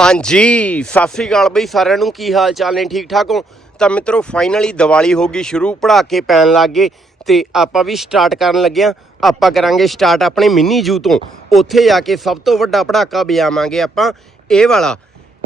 ਹਾਂਜੀ, ਸਤਿ ਸ੍ਰੀ ਅਕਾਲ ਬਈ, ਸਾਰਿਆਂ ਨੂੰ ਕੀ ਹਾਲ ਚਾਲ ਨੇ? ਠੀਕ ਠਾਕ ਹੋ? ਤਾਂ ਮਿੱਤਰੋ ਫਾਈਨਲੀ ਦੀਵਾਲੀ ਹੋ ਗਈ, ਸ਼ੁਰੂ ਪੜਾਕੇ ਪੈਣ ਲੱਗ ਗਏ ਤੇ ਆਪਾਂ ਵੀ ਸਟਾਰਟ ਕਰਨ ਲੱਗੇ ਆ ਆਪਾਂ ਕਰਾਂਗੇ ਸਟਾਰਟ ਆਪਣੇ ਮਿੰਨੀ ਜੂ ਤੋਂ। ਉੱਥੇ ਜਾ ਕੇ ਸਭ ਤੋਂ ਵੱਡਾ ਪੜਾਕਾ ਵਜਾਵਾਂਗੇ ਆਪਾਂ। ਇਹ ਵਾਲਾ,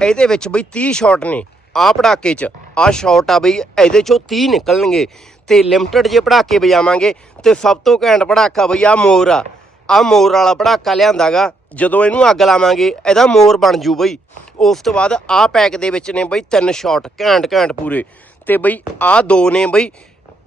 ਇਹਦੇ ਵਿੱਚ ਬਈ 30 ਸ਼ਾਟ ਨੇ। ਆਹ ਪੜਾਕੇ 'ਚ, ਆਹ ਸ਼ਾਟ ਆ ਬਈ, ਇਹਦੇ 'ਚੋਂ 30 ਨਿਕਲਣਗੇ। ਤੇ ਲਿਮਟਿਡ ਜੇ ਪੜਾਕੇ ਵਜਾਵਾਂਗੇ, ਤੇ ਸਭ ਤੋਂ ਘੈਂਟ ਪੜਾਕਾ ਬਈ ਆ ਮੋਰ ਆ। ਆ ਮੋਰ ਵਾਲਾ ਪੜਾਕਾ ਲਿਆਂਦਾਗਾ ਜਦੋਂ ਇਹਨੂੰ ਅੱਗ ਲਾਵਾਂਗੇ, ਇਹਦਾ ਮੋਰ ਬਣ ਜੂ ਬਈ। ਉਸ ਤੋਂ ਬਾਅਦ ਆਹ ਪੈਕ ਦੇ ਵਿੱਚ ਨੇ ਬਈ ਤਿੰਨ ਸ਼ਾਟ ਘੈਂਟ ਘੈਂਟ ਪੂਰੇ। ਤੇ ਬਈ ਆਹ ਦੋ ਨੇ ਬਈ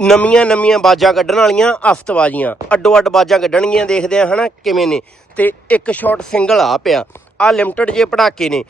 ਨਵੀਆਂ ਨਵੀਆਂ ਬਾਜਾਂ ਕੱਢਣ ਵਾਲੀਆਂ ਅਫਤਬਾਜ਼ੀਆਂ ਅੱਡੋ ਅੱਡ ਬਾਜਾਂ ਕੱਢਣਗੀਆਂ, ਦੇਖਦੇ ਆ ਹਨਾ ਕਿਵੇਂ ਨੇ। ਤੇ ਇੱਕ ਸ਼ਾਟ ਸਿੰਗਲ ਆ ਪਿਆ। ਆ ਲਿਮਟਿਡ ਜੇ ਪੜਾਕੇ ਨੇ।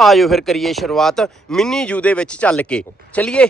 ਆਜੋ ਫਿਰ ਕਰੀਏ ਸ਼ੁਰੂਆਤ। ਮਿੰਨੀ ਜੂ ਦੇ ਵਿੱਚ ਚੱਲ ਕੇ। ਚੱਲੀਏ।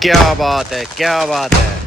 ਕਿਆ ਬਾਤ ਹੈ, ਕਿਆ ਬਾਤ ਹੈ।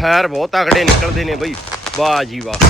ਫਾਇਰ ਬਹੁਤ, ਤਕੜੇ ਨਿਕਲਦੇ ਨੇ ਬਈ। ਵਾਹ ਜੀ ਵਾਹ।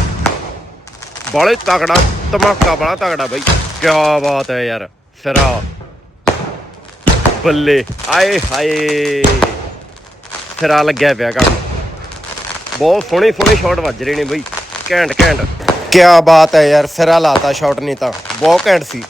ਬੜੇ ਤਕੜਾ, ਧਮਾਕਾ ਬੜਾ ਤਕੜਾ ਬਈ। ਕਿਆ ਬਾਤ ਹੈ ਯਾਰ, ਸਿਰਾ। ਬੱਲੇ, ਆਏ ਹਾਏ। ਸਿਰਾ ਲੱਗਿਆ ਪਿਆ ਕੰਮ। ਬਹੁਤ ਸੋਹਣੇ ਸੋਹਣੇ ਸ਼ਾਟ ਵੱਜ ਰਹੇ ਨੇ ਬਈ। ਘੈਂਟ ਘੈਂਟ। ਕਿਆ ਬਾਤ ਹੈ ਯਾਰ, ਸਿਰਾ ਲਾਤਾ ਸ਼ਾਟ ਨੇ ਤਾਂ। ਬਹੁਤ ਘੈਂਟ ਸੀ।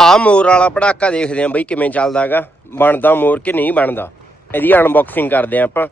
ਆ ਮੋਰ ਵਾਲਾ ਪੜਾਕਾ ਦੇਖਦੇ ਆਂ ਬਈ ਕਿਵੇਂ ਚੱਲਦਾਗਾ। ਬਣਦਾ ਮੋਰ ਕਿ ਨਹੀਂ ਬਣਦਾ। ਇਹਦੀ ਅਨਬਾਕਸਿੰਗ ਕਰਦੇ ਆਂ ਆਪਾਂ।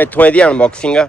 ਇੱਥੋਂ ਇਹਦੀ ਅਨਬਾਕਸਿੰਗ ਆ।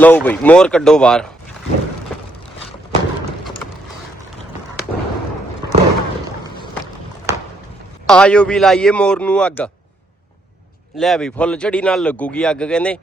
ਲਓ ਬਈ, ਮੋਰ ਕੱਢੋ ਬਾਹਰ। ਆਇਓ ਵੀ ਲਾਈਏ ਮੋਰ ਨੂੰ ਅੱਗ। ਲੈ ਵੀ ਫੁੱਲ ਝੜੀ ਨਾਲ ਲੱਗੂਗੀ ਅੱਗ ਕਹਿੰਦੇ,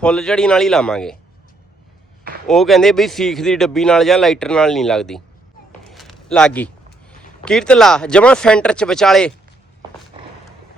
ਫੁੱਲ ਝੜੀ ਨਾਲ ਹੀ ਲਾਵਾਂਗੇ। ਉਹ ਕਹਿੰਦੇ ਵੀ ਸੀਖ ਦੀ ਡੱਬੀ ਨਾਲ ਜਾਂ ਲਾਈਟਰ ਨਾਲ ਨਹੀਂ ਲੱਗਦੀ। ਲੱਗੀ। ਕੀਰਤ ਲਾ, ਜਮਾ ਸੈਂਟਰ ਚ ਵਿਚਾਲੇ।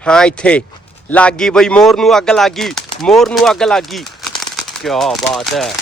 ਹਾਂ, ਇੱਥੇ। ਲੱਗੀ ਬਈ, ਮੋਰ ਨੂੰ ਅੱਗ ਲੱਗੀ, ਮੋਰ ਨੂੰ ਅੱਗ ਲੱਗੀ। ਕੀ ਬਾਤ ਹੈ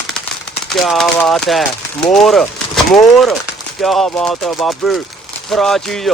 ਕੀ ਬਾਤ ਹੈ। ਮੋਰ ਮੋਰ ਕੀ ਬਾਤ ਹੈ ਬਾਬੇ। ਫਰਾ ਚੀਜ਼।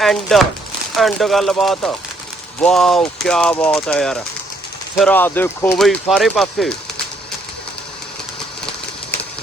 ਐਂਡ। ਐਂਡ ਗੱਲਬਾਤ। ਵਾਓ ਕੀ ਬਾਤ ਹੈ ਯਾਰ। ਸਿਰਾ ਦੇਖੋ ਬਈ, ਸਾਰੇ ਪਾਸੇ।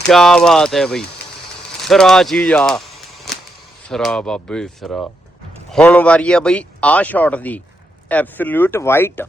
ਕੀ ਬਾਤ ਹੈ ਬਈ। ਸਿਰਾ ਚੀਜ਼ ਆ। ਸਿਰਾ ਬਾਬੇ ਸਿਰਾ ਹੁਣ ਵਾਰੀ ਆ ਬਈ ਆ ਸ਼ਾਟ ਦੀ। ਐਬਸੋਲੂਟ ਵਾਈਟ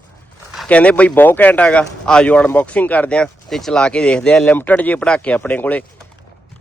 ਕਹਿੰਦੇ ਬਈ, ਬਹੁਤ ਘੈਂਟ ਹੈਗਾ। ਆਜੋ ਅਨਬਾਕਸਿੰਗ ਕਰਦੇ ਆ ਤੇ ਚਲਾ ਕੇ ਦੇਖਦੇ ਆ। ਲਿਮਟਿਡ ਜੇ ਪੜਾਕੇ ਆਪਣੇ ਕੋਲੇ।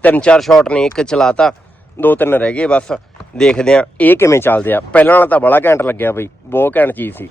ਤਿੰਨ ਚਾਰ ਸ਼ਾਟ ਨੇ, ਇੱਕ ਚਲਾਤਾ। ਦੋ ਤਿੰਨ ਰਹਿ ਗਏ ਬਸ ਦੇਖਦੇ ਆ ਇਹ ਕਿਵੇਂ ਚੱਲਦੇ ਆ। ਪਹਿਲਾਂ ਵਾਲਾ ਤਾਂ ਬੜਾ ਘੈਂਟ ਲੱਗਿਆ ਬਈ ਬਹੁਤ ਘੈਂਟ ਚੀਜ਼ ਸੀ।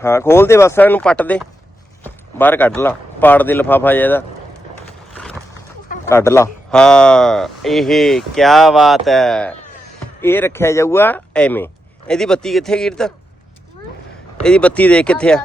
ਹਾਂ ਖੋਲ ਦੇ ਬਸ ਇਹਨੂੰ ਪੱਟ ਦੇ। ਬਾਹਰ ਕੱਢ ਲਾ ਪਾੜ ਦੇ ਲਫਾਫਾ ਜਿਹਾ ਇਹਦਾ। ਕੱਢ ਲਾ। ਹਾਂ ਇਹ ਕੀ ਬਾਤ ਹੈ ਇਹ ਰੱਖਿਆ ਜਾਊਗਾ ਐਵੇਂ। ਇਹਦੀ ਬੱਤੀ ਕਿੱਥੇ ਕੀਰਤ ਇਹਦੀ ਬੱਤੀ ਦੇਖ ਕਿੱਥੇ ਆ?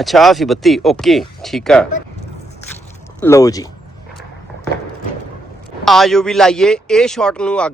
ਅੱਛਾ ਆ ਸੀ ਬੱਤੀ। ਓਕੇ ਠੀਕ ਆ। ਲਓ ਜੀ। ਆਜੋ ਵੀ ਲਾਈਏ, ਇਹ ਸ਼ਾਟ ਨੂੰ ਅੱਗ।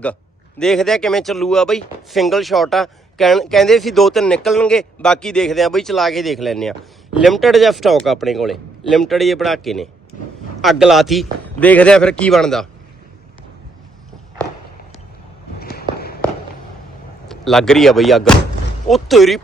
ਦੇਖਦੇ ਆ ਕਿਵੇਂ ਚੱਲੂਗਾ ਬਈ ਸਿੰਗਲ ਸ਼ਾਟ ਆ। ਕਹਿਣ- ਕਹਿੰਦੇ ਸੀ ਦੋ ਤਿੰਨ ਨਿਕਲਣਗੇ, ਬਾਕੀ ਦੇਖਦੇ ਆ ਬਈ ਚਲਾ ਕੇ ਦੇਖ ਲੈਨੇ ਆ ਲਿਮਟਿਡ ਜਿਹਾ ਸਟਾਕ ਆਪਣੇ ਕੋਲੇ? ਲਿਮਟਿਡ ਜੇ ਪੜਾਕੇ ਨੇ। ਅੱਗ ਲਾਤੀ। ਦੇਖਦੇ ਆ ਫਿਰ ਕੀ ਬਣਦਾ। ਲੱਗ ਰਹੀ ਆ ਬਈ ਅੱਗ। ਉਹ ਤੇਰੀ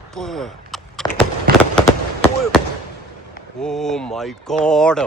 ਓ ਮਾਈ ਗੋਡ।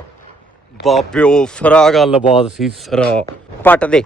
ਬਾਬਿਓ ਫਰਾ ਗੱਲਬਾਤ ਸੀ ਸਰਾ। ਪੱਟ ਦੇ।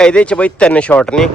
ਇਹਦੇ ਚ ਬਈ ਤਿੰਨ ਸ਼ਾਟ ਨੇ।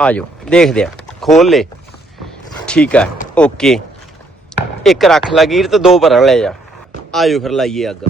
ਆਜੋ ਦੇਖਦੇ ਆ। ਖੋਲ ਲੈ। ਠੀਕ ਆ ਓਕੇ ਇੱਕ ਰੱਖ ਲਾ ਗੀਰ ਤੇ ਦੋ ਭਰਾਂ ਲੈ ਜਾ। ਆਜੋ ਫਿਰ ਲਾਈਏ ਅੱਗ।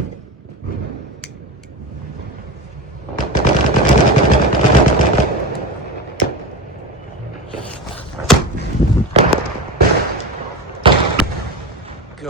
ਕੀ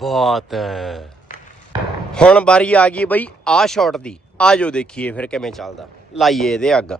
ਬਾਤ ਹੈ। ਹੁਣ ਬਾਰੀ ਆ ਗਈ ਬਈ, ਆਹ ਸ਼ਾਟ ਦੀ। ਆਜੋ ਦੇਖੀਏ ਫਿਰ ਕਿਵੇਂ ਚੱਲਦਾ। ਲਾਈਏ ਇਹਦੇ ਅੱਗ।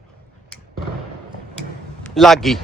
ਲੱਗ ਗਈ।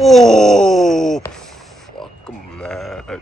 ਓ ਫੱਕ ਮੈਨ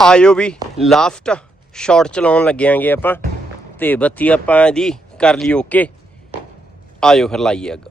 ਆਇਓ ਵੀ ਲਾਸਟ ਸ਼ਾਟ ਚਲਾਉਣ ਲੱਗਿਆਂਗੇ ਆਪਾਂ। ਤੇ ਬੱਤੀ ਆਪਾਂ ਇਹਦੀ ਕਰ ਲਈ ਓਕੇ ਆਇਓ ਫਿਰ ਲਾਈਏ ਅੱਗ।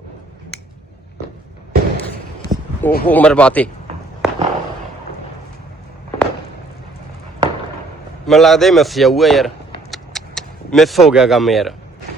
ਉਹ ਉਮਰ ਬਾਤੇ। ਮੈਨੂੰ ਲੱਗਦਾ ਇਹ ਮਿਸ ਜਾਊਗਾ ਯਾਰ। ਮਿਸ ਹੋ ਗਿਆ ਕੰਮ ਯਾਰ।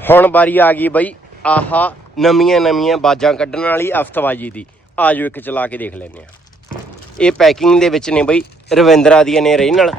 ਹੁਣ ਵਾਰੀ ਆ ਗਈ ਬਈ ਆਹਾ ਨਵੀਆਂ ਨਵੀਆਂ ਬਾਜਾਂ ਕੱਢਣ ਵਾਲੀ ਅਫਤਵਾਜੀ ਦੀ। ਆਜੋ ਇੱਕ ਚਲਾ ਕੇ ਦੇਖ ਲੈਂਦੇ ਆ ਇਹ ਪੈਕਿੰਗ ਦੇ ਵਿੱਚ ਨੇ ਬਈ ਰਵਿੰਦਰਾ ਦੀਆਂ ਨੇ ਰਹੀ ਨਾਲ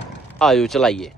ਆਜੋ ਚਲਾਈਏ।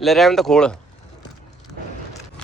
ਲੈ ਰਹਿਮ ਤਾਂ ਖੋਲ।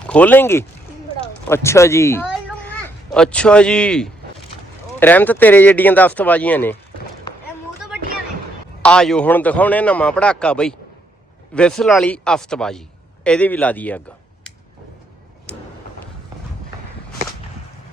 ਖੋਲੇਂਗੀ ਅੱਛਾ ਜੀ। ਅੱਛਾ ਜੀ। ਰਹਿਮਤ ਤੇਰੇ ਜਿਹੜੀਆਂ ਦਸਤਬਾਜ਼ੀਆਂ ਨੇ। ਇਹ ਮੂੰਹ ਤੋਂ ਵੱਡੀਆਂ ਨੇ। ਆਜੋ ਹੁਣ ਦਿਖਾਉਣੇ ਨਵਾਂ ਪੜਾਕਾ ਬਈ। ਵਿਸਲ ਵਾਲੀ ਅਫਤਬਾਜੀ ਇਹਦੇ ਵੀ ਲਾ ਦਈਏ ਅੱਗ।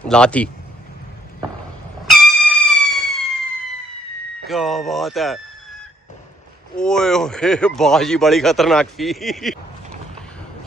ਲਾਤੀ। ਕੀ ਬਾਤ ਹੈ। ਓਏ ਓਏ ਬਾਜੀ ਬੜੀ ਖਤਰਨਾਕ ਸੀ।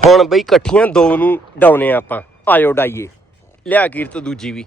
ਹੁਣ ਬਈ ਇਕੱਠੀਆਂ ਦੋ ਨੂੰ ਡਾਉਨੇ ਆਪਾਂ। ਆਜੋ ਡਾਈਏ। ਲਿਆ ਕੀਰਤ ਦੂਜੀ ਵੀ।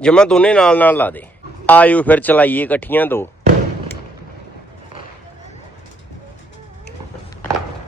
ਜਮਾ ਦੋਨੇ ਨਾਲ ਨਾਲ ਲਾ ਦੇ। ਆਇਓ ਫਿਰ ਚਲਾਈਏ ਇਕੱਠੀਆਂ ਦੋ।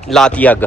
ਲਾਤੀ ਅੱਗ।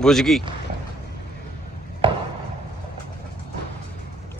ਬੁਝ ਗਈ।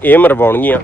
ਇਹ ਮਰਵਾਉਣਗੀਆਂ।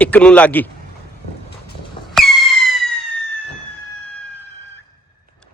ਇੱਕ ਨੂੰ ਲੱਗੀ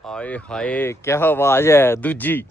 ਆਏ ਹਾਏ ਕੀ ਆਵਾਜ਼ ਹੈ, ਦੂਜੀ।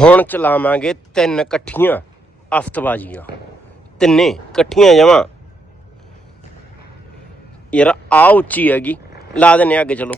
ਹੁਣ ਚਲਾਵਾਂਗੇ ਤਿੰਨ ਇਕੱਠੀਆਂ ਅਫਤਬਾਜ਼ੀਆਂ। ਤਿੰਨੇ ਇਕੱਠੀਆਂ ਜਮਾਂ। ਯਾਰ ਆ ਉੱਚੀ ਹੈਗੀ। ਲਾ ਦਿੰਨੇ ਆ ਅੱਗੇ, ਚਲੋ।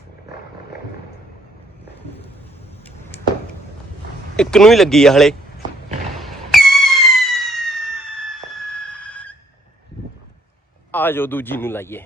ਇੱਕ ਨੂੰ ਹੀ ਲੱਗੀ ਆ ਹਲੇ। ਆ ਜਾਓ, ਦੂਜੀ ਨੂੰ ਲਾਈਏ।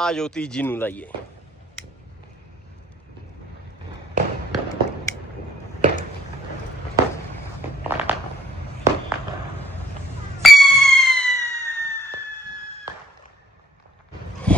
ਆ ਜਾਓ ਤੀਜੀ ਨੂੰ ਲਾਈਏ।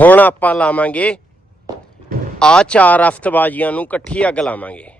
ਹੁਣ ਆਪਾਂ ਲਾਵਾਂਗੇ ਆ ਚਾਰ ਅਫਤਬਾਜ਼ੀਆਂ ਨੂੰ ਇਕੱਠੀ ਅੱਗ ਲਾਵਾਂਗੇ।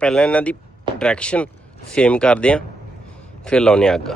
ਪਹਿਲਾਂ ਇਹਨਾਂ ਦੀ ਡਾਇਰੈਕਸ਼ਨ ਸੇਮ ਕਰਦੇ ਆਂ ਫਿਰ ਲਾਉਨੇ ਅੱਗ।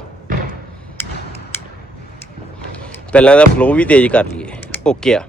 ਪਹਿਲਾਂ ਇਹਦਾ ਫਲੋ ਵੀ ਤੇਜ਼ ਕਰ ਲਈਏ। ਓਕੇ ਆ।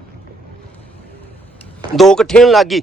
ਦੋ ਇਕੱਠੇ ਹੋਣ ਲੱਗ ਗਈ।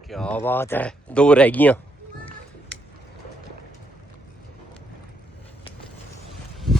ਕੀ ਬਾਤ ਹੈ। ਦੋ ਰਹਿ ਗਈਆਂ।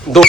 ਦੋ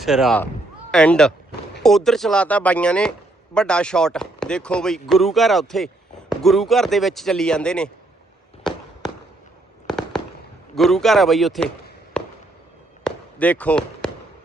ਸਿਰਾ ਐਂਡ ਉਧਰ ਚਲਾਤਾ ਬਾਈਆਂ ਨੇ। ਵੱਡਾ ਸ਼ਾਟ ਦੇਖੋ ਬਈ, ਗੁਰੂ ਘਰ ਆ ਉੱਥੇ। ਗੁਰੂ ਘਰ ਦੇ ਵਿੱਚ ਚੱਲੀ ਜਾਂਦੇ ਨੇ। ਗੁਰੂ ਘਰ ਆ ਬਈ ਉੱਥੇ। ਦੇਖੋ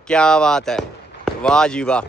ਕੀ ਬਾਤ ਹੈ। ਵਾਹ ਜੀ ਵਾਹ।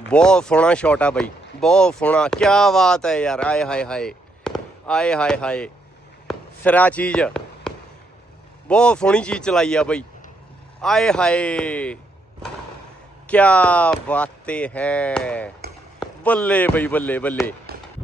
ਬਹੁਤ ਸੋਹਣਾ ਸ਼ਾਟ ਆ ਬਈ। ਬਹੁਤ ਸੋਹਣਾ। ਕੀ ਬਾਤ ਹੈ ਯਾਰ। ਆਏ ਹਾਏ ਹਾਏ। ਆਏ ਹਾਏ ਹਾਏ। ਸਿਰਾ ਚੀਜ਼। ਬਹੁਤ ਸੋਹਣੀ ਚੀਜ਼ ਚਲਾਈ ਆ ਬਈ। ਆਏ ਹਾਏ। ਕੀ ਬਾਤੇ ਹੈ। ਬੱਲੇ ਬਈ ਬੱਲੇ ਬੱਲੇ।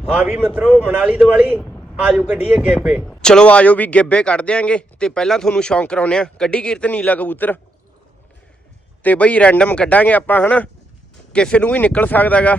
ਹਾਂ ਵੀ ਮਿੱਤਰੋ ਮਨਾਲੀ ਦੀਵਾਲੀ ਆਜੋ ਕੱਢੀਏ ਗੇਬੇ ਚਲੋ ਆਜੋ ਵੀ ਗੇਬੇ ਕੱਢ ਦਿਆਂਗੇ। ਤੇ ਪਹਿਲਾਂ ਤੁਹਾਨੂੰ ਸ਼ੌਂਕ ਕਰਾਉਨੇ ਆ ਕੱਢੀ ਕੀਰਤ ਨੀਲਾ ਕਬੂਤਰ। ਤੇ ਬਈ ਰੈਂਡਮ ਕੱਢਾਂਗੇ ਆਪਾਂ ਹਨਾ? ਕਿਸੇ ਨੂੰ ਵੀ ਨਿਕਲ ਸਕਦਾਗਾ।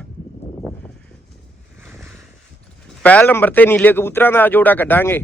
ਪਹਿਲ ਨੰਬਰ ਤੇ ਨੀਲੇ ਕਬੂਤਰਾਂ ਦਾ ਜੋੜਾ ਕੱਢਾਂਗੇ।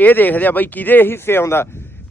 ਇਹ ਦੇਖਦੇ ਆ ਬਈ ਕਿਹਦੇ ਹਿੱਸੇ ਆਉਂਦਾ।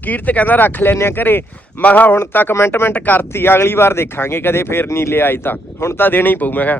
ਕੀਰਤ ਕਹਿੰਦਾ ਰੱਖ ਲੈਨੇ ਆ ਘਰੇ। ਮੈਂ ਕਿਹਾ ਹੁਣ ਤਾਂ ਕਮੈਂਟਮੈਂਟ ਕਰਤੀ ਅਗਲੀ ਵਾਰ ਦੇਖਾਂਗੇ ਕਦੇ ਫੇਰ ਨੀਲੇ ਆਏ ਤਾਂ। ਹੁਣ ਤਾਂ ਦੇਣਾ ਹੀ ਪਊ ਮੈਂ ਕਿਹਾ।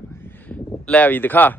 ਲੈ ਵੀ ਦਿਖਾ।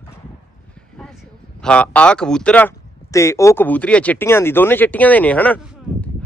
ਹਾਂ ਆ ਕਬੂਤਰ ਆ ਤੇ ਉਹ ਕਬੂਤਰੀ ਆ ਚਿੱਟੀਆਂ ਦੀ ਦੋਨੇ ਚਿੱਟੀਆਂ ਦੇ ਨੇ ਹਨਾ?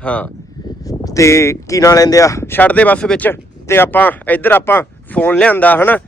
ਹਾਂ ਤੇ ਕੀ ਨਾਂ ਲੈਂਦੇ ਆ? ਛੱਡ ਦੇ ਬੱਸ ਵਿੱਚ। ਤੇ ਆਪਾਂ ਇੱਧਰ ਆਪਾਂ ਫੋਨ ਲਿਆਂਦਾ ਹਨਾ?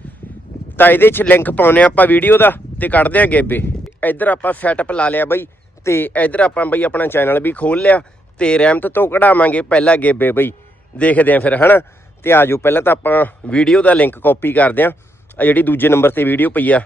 ਤਾਂ ਇਹਦੇ 'ਚ ਲਿੰਕ ਪਾਉਨੇ ਆਪਾਂ ਵੀਡੀਓ ਦਾ ਤੇ ਕੱਢਦੇ ਆ ਗੇਬੇ। ਇੱਧਰ ਆਪਾਂ ਸੈਟਅਪ ਲਾ ਲਿਆ ਬਈ ਤੇ ਇੱਧਰ ਆਪਾਂ ਬਈ ਆਪਣਾ ਚੈਨਲ ਵੀ ਖੋਲ ਲਿਆ ਤੇ ਰਹਿਮਤ ਤੋਂ ਕਢਾਵਾਂਗੇ ਪਹਿਲਾ ਗੇਬੇ ਬਈ। ਦੇਖਦੇ ਆ ਫਿਰ ਹਨਾ? ਤੇ ਆਜੋ ਪਹਿਲਾਂ ਤਾਂ ਆਪਾਂ ਵੀਡੀਓ ਦਾ ਲਿੰਕ ਕਾਪੀ ਕਰਦੇ ਆ। ਆ ਜਿਹੜੀ ਦੂਜੇ ਨੰਬਰ ਤੇ ਵੀਡੀਓ ਪਈ ਆ,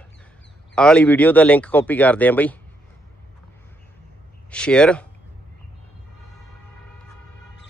ਆਹ ਵਾਲੀ ਵੀਡੀਓ ਦਾ ਲਿੰਕ ਕਾਪੀ ਕਰਦੇ ਆ ਬਈ। ਸ਼ੇਅਰ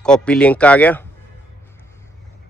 ਕਾਪੀ ਲਿੰਕ ਆ ਗਿਆ।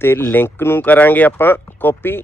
ਤੇ ਲਿੰਕ ਨੂੰ ਕਰਾਂਗੇ ਆਪਾਂ ਕਾਪੀ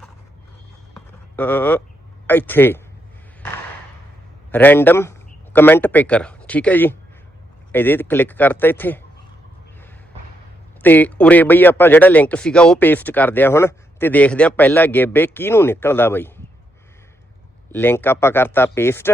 ਇੱਥੇ। ਰੈਂਡਮ ਕਮੈਂਟ ਪੇਕਰ ਠੀਕ ਹੈ ਜੀ? ਇਹਦੇ ਤੇ ਕਲਿੱਕ ਕਰਤਾ ਇੱਥੇ। ਤੇ ਉਰੇ ਬਈ ਆਪਾਂ ਜਿਹੜਾ ਲਿੰਕ ਸੀਗਾ ਉਹ ਪੇਸਟ ਕਰਦੇ ਆ ਹੁਣ। ਤੇ ਦੇਖਦੇ ਆ ਪਹਿਲਾ ਗੇਬੇ ਕਿਹਨੂੰ ਨਿਕਲਦਾ ਬਈ। ਲਿੰਕ ਆਪਾਂ ਕਰਤਾ ਪੇਸਟ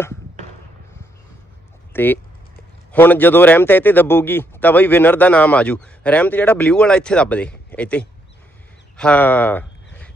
ਤੇ ਹੁਣ ਜਦੋਂ ਰਹਿਮਤ ਇਹ ਤੇ ਦੱਬੂਗੀ, ਤਾਂ ਬਈ ਵਿਨਰ ਦਾ ਨਾਮ ਆਜੂ। ਰਹਿਮਤ ਜਿਹੜਾ ਬਲੂ ਵਾਲਾ ਇੱਥੇ ਦੱਬ ਦੇ, ਇੱਥੇ। ਹਾਂ,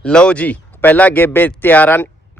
ਲਓ ਜੀ, ਪਹਿਲਾ ਗੇਬੇ ਤਿਆਰਾਂ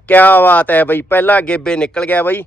ਕਿਆ ਬਾਤ ਹੈ ਬਈ, ਪਹਿਲਾ ਗੇਬੇ ਨਿਕਲ ਗਿਆ ਬਈ।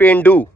ਪਿੰਡੂ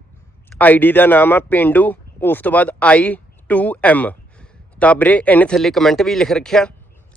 ਆਈਡੀ ਦਾ ਨਾਮ ਆ, ਪਿੰਡੂ। ਉਸ ਤੋਂ ਬਾਅਦ ਆਈ 2M ਤਾਂ ਵੀਰੇ, ਇਹਨੇ ਥੱਲੇ ਕਮੈਂਟ ਵੀ ਲਿਖ ਰੱਖਿਆ।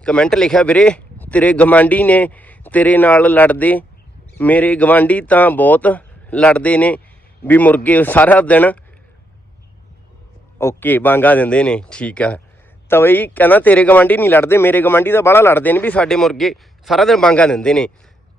ਕਮੈਂਟ ਲਿਖਿਆ ਵੀਰੇ। ਤੇਰੇ ਗਵਾਂਢੀ ਨੇ ਤੇਰੇ ਨਾਲ ਲੜਦੇ। ਮੇਰੇ ਗਵਾਂਢੀ ਤਾਂ ਬਹੁਤ ਲੜਦੇ ਨੇ ਵੀ ਮੁਰਗੇ ਸਾਰਾ ਦਿਨ। ਓਕੇ, ਬਾਂਗਾ ਦਿੰਦੇ ਨੇ, ਠੀਕ ਆ। ਤਾਂ ਬਈ ਕਹਿੰਦਾ ਤੇਰੇ ਗਵਾਂਢੀ ਨਹੀਂ ਲੜਦੇ, ਮੇਰੇ ਗਵਾਂਢੀ ਤਾਂ ਬਾਹਲਾ ਲੜਦੇ ਨੇ ਵੀ ਸਾਡੇ ਮੁਰਗੇ ਸਾਰਾ ਦਿਨ ਬਾਂਗਾ ਦਿੰਦੇ ਨੇ।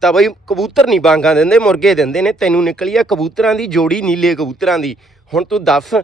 ਤਾਂ ਬਈ ਕਬੂਤਰ ਨਹੀਂ ਬਾਂਗਾ ਦਿੰਦੇ, ਮੁਰਗੇ ਦਿੰਦੇ ਨੇ। ਤੈਨੂੰ ਨਿਕਲੀ ਆ ਕਬੂਤਰਾਂ ਦੀ ਜੋੜੀ, ਨੀਲੇ ਕਬੂਤਰਾਂ ਦੀ। ਹੁਣ ਤੂੰ ਦੱਸ,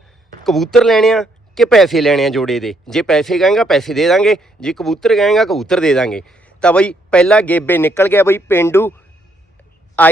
ਕਬੂਤਰ ਲੈਣੇ ਆ ਕਿ ਪੈਸੇ ਲੈਣੇ ਆ ਜੋੜੇ ਦੇ? ਜੇ ਪੈਸੇ ਕਹੇਗਾ, ਪੈਸੇ ਦੇ ਦਾਂਗੇ। ਜੇ ਕਬੂਤਰ ਕਹੇਗਾ, ਕਬੂਤਰ ਦੇ ਦਾਂਗੇ। ਤਾਂ ਬਈ ਪਹਿਲਾ ਗੇਬੇ ਨਿਕਲ ਗਿਆ ਬਈ ਪਿੰਡੂ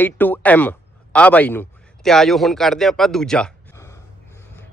I2M ਆ ਬਾਈ ਨੂੰ। ਤੇ ਆਜੋ ਹੁਣ ਕਰਦੇ ਆਪਾਂ ਦੂਜਾ।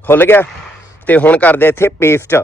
ਖੁੱਲ ਗਿਆ। ਤੇ ਹੁਣ ਕਰਦੇ ਇੱਥੇ ਪੇਸਟ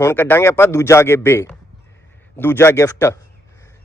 ਹੁਣ ਕੱਢਾਂਗੇ ਆਪਾਂ ਦੂਜਾ ਗੇਬੇ। ਦੂਜਾ ਗਿਫਟ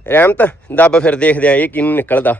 ਰਹਿਮਤ, ਦੱਬ ਫਿਰ ਦੇਖਦੇ ਆ ਇਹ ਕਿਹਨੂੰ ਨਿਕਲਦਾ।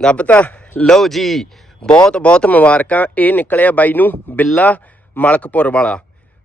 ਦੱਬ ਤਾਂ। ਲਓ ਜੀ, ਬਹੁਤ ਬਹੁਤ ਮੁਬਾਰਕਾਂ। ਇਹ ਨਿਕਲਿਆ ਬਾਈ ਨੂੰ ਬਿੱਲਾ ਮਲਕਪੁਰ ਵਾਲਾ।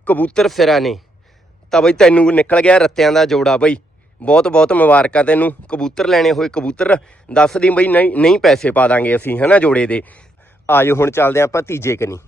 ਕਬੂਤਰ ਸਿਰਾਂ ਨੇ। ਤਾਂ ਬਈ ਤੈਨੂੰ ਨਿਕਲ ਗਿਆ ਰੱਤਿਆਂ ਦਾ ਜੋੜਾ ਬਈ। ਬਹੁਤ ਬਹੁਤ ਮੁਬਾਰਕਾਂ ਤੈਨੂੰ। ਕਬੂਤਰ ਲੈਣੇ ਹੋਏ ਕਬੂਤਰ। ਦੱਸ ਦੀ ਬਈ ਨਹੀਂ ਨਹੀਂ ਪੈਸੇ ਪਾ ਦਾਂਗੇ ਅਸੀਂ, ਹਨਾ, ਜੋੜੇ ਦੇ। ਆਜੋ ਹੁਣ ਚੱਲਦੇ ਹਾਂ ਆਪਾਂ ਤੀਜੇ ਕਨੀ।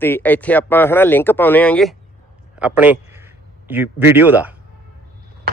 ਤੇ ਇੱਥੇ ਆਪਾਂ, ਹਨਾ ਲਿੰਕ ਪਾਉਨੇ ਆਂਗੇ ਆਪਣੇ ਵੀਡੀਓ ਦਾ।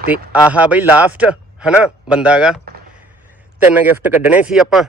ਤੇ ਆਹਾ ਬਈ ਲਾਸਟ ਹਨਾ ਬੰਦਾਗਾ ਤਿੰਨ ਗਿਫਟ ਕੱਢਣੇ ਸੀ ਆਪਾਂ।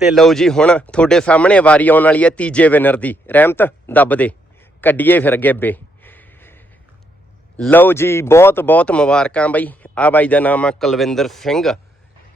ਤੇ ਲਓ ਜੀ ਹੁਣ ਤੁਹਾਡੇ ਸਾਹਮਣੇ ਵਾਰੀ ਆਉਣ ਵਾਲੀ ਹੈ ਤੀਜੇ ਵਿਨਰ ਦੀ। ਰਹਿਮਤ, ਦੱਬ ਦੇ। ਕੱਢੀਏ ਫਿਰ ਗੇਬੇ ਲਓ ਜੀ, ਬਹੁਤ ਬਹੁਤ ਮੁਬਾਰਕਾਂ ਬਾਈ। ਆ ਬਾਈ ਦਾ ਨਾਮ ਆ ਕੁਲਵਿੰਦਰ ਸਿੰਘ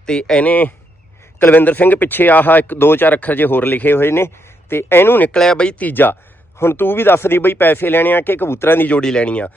ਤੇ ਇਹਨੇ ਕੁਲਵਿੰਦਰ ਸਿੰਘ ਪਿੱਛੇ ਆਹ ਇੱਕ ਦੋ ਚਾਰ ਅੱਖਰ ਜੇ ਹੋਰ ਲਿਖੇ ਹੋਏ ਨੇ ਤੇ ਇਹਨੂੰ ਨਿਕਲਿਆ ਬਈ ਤੀਜਾ। ਹੁਣ ਤੂੰ ਵੀ ਦੱਸ ਦੀ ਬਈ, ਪੈਸੇ ਲੈਣੇ ਆ ਕਿ ਕਬੂਤਰਾਂ ਦੀ ਜੋੜੀ ਲੈਣੀ ਆ?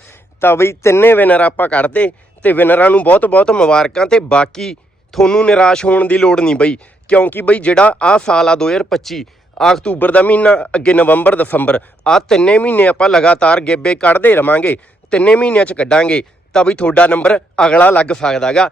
ਤਾਂ ਬਈ ਤਿੰਨੇ ਵਿਨਰ ਆਪਾਂ ਕੱਢਦੇ ਤੇ ਵਿਨਰਾਂ ਨੂੰ ਬਹੁਤ ਬਹੁਤ ਮੁਬਾਰਕਾਂ ਤੇ ਬਾਕੀ ਤੁਹਾਨੂੰ ਨਿਰਾਸ਼ ਹੋਣ ਦੀ ਲੋੜ ਨਹੀਂ ਬਈ। ਕਿਉਂਕਿ ਬਈ ਜਿਹੜਾ ਆ ਸਾਲ ਆ 2025 ਆ ਅਕਤੂਬਰ ਦਾ ਮਹੀਨਾ, ਅੱਗੇ ਨਵੰਬਰ, ਦਸੰਬਰ। ਆ ਤਿੰਨੇ ਮਹੀਨੇ ਆਪਾਂ ਲਗਾਤਾਰ ਗੇਬੇ ਕੱਢਦੇ ਰਵਾਂਗੇ। ਤਿੰਨੇ ਮਹੀਨਿਆਂ ਚ ਕੱਢਾਂਗੇ। ਤਾਂ ਵੀ ਤੁਹਾਡਾ ਨੰਬਰ ਅਗਲਾ ਲੱਗ ਸਕਦਾਗਾ।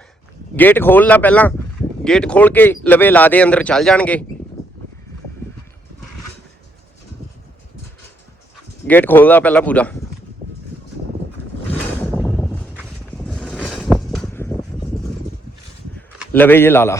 ਗੇਟ ਖੋਲ ਲਾ ਪਹਿਲਾਂ। ਗੇਟ ਖੋਲ ਕੇ ਲਵੇ ਲਾ ਦੇ, ਅੰਦਰ ਚੱਲ ਜਾਣਗੇ। ਗੇਟ ਖੋਲਦਾ ਪਹਿਲਾਂ ਪੂਰਾ। ਲਵੇ ਜੇ ਲਾ ਲਾ।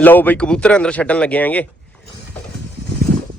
ਲਓ ਬਈ, ਕਬੂਤਰ ਅੰਦਰ ਛੱਡਣ ਲੱਗੇ ਆਂਗੇ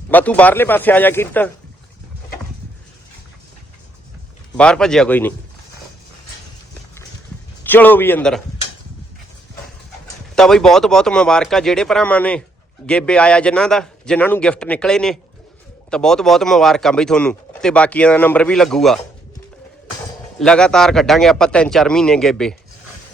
ਬਾ ਤੂੰ ਬਾਹਰਲੇ ਪਾਸੇ ਆ ਜਾ ਕੀਤਾ? ਬਾਹਰ ਭੱਜਿਆ ਕੋਈ ਨਹੀਂ। ਚਲੋ ਵੀ ਅੰਦਰ। ਤਾਂ ਬਈ ਬਹੁਤ ਬਹੁਤ ਮੁਬਾਰਕਾਂ ਜਿਹੜੇ ਭਰਾਵਾਂ ਨੇ ਗੇਬੇ ਆਇਆ ਜਿਨ੍ਹਾਂ ਦਾ, ਜਿਨ੍ਹਾਂ ਨੂੰ ਗਿਫਟ ਨਿਕਲੇ ਨੇ। ਤਾਂ ਬਹੁਤ ਬਹੁਤ ਮੁਬਾਰਕਾਂ ਬਈ ਤੁਹਾਨੂੰ। ਤੇ ਬਾਕੀਆਂ ਦਾ ਨੰਬਰ ਵੀ ਲੱਗੂਗਾ। ਲਗਾਤਾਰ ਕੱਢਾਂਗੇ ਆਪਾਂ 3-4 ਮਹੀਨੇ ਗੇਬੇ।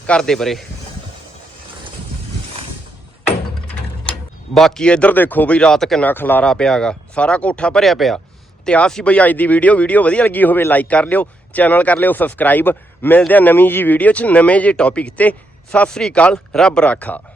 ਘਰ ਦੇ ਬਰੇ ਬਾਕੀ ਇੱਧਰ ਦੇਖੋ ਬਈ ਰਾਤ ਕਿੰਨਾ ਖਲਾਰਾ ਪਿਆਗਾ, ਸਾਰਾ ਕੋਠਾ ਭਰਿਆ ਪਿਆ। ਤੇ ਆਹ ਸੀ ਬਈ ਅੱਜ ਦੀ ਵੀਡੀਓ ਵੀਡੀਓ ਵਧੀਆ ਲੱਗੀ ਹੋਵੇ ਲਾਈਕ ਕਰ ਲਿਓ ਚੈਨਲ ਕਰ ਲਿਓ ਸਬਸਕ੍ਰਾਈਬ ਮਿਲਦੇ ਆ ਨਵੀਂ ਜੀ ਵੀਡੀਓ 'ਚ, ਨਵੇਂ ਜੀ ਟੌਪਿਕ ਤੇ। ਸਤਿ ਸ੍ਰੀ ਅਕਾਲ, ਰੱਬ ਰਾਖਾ।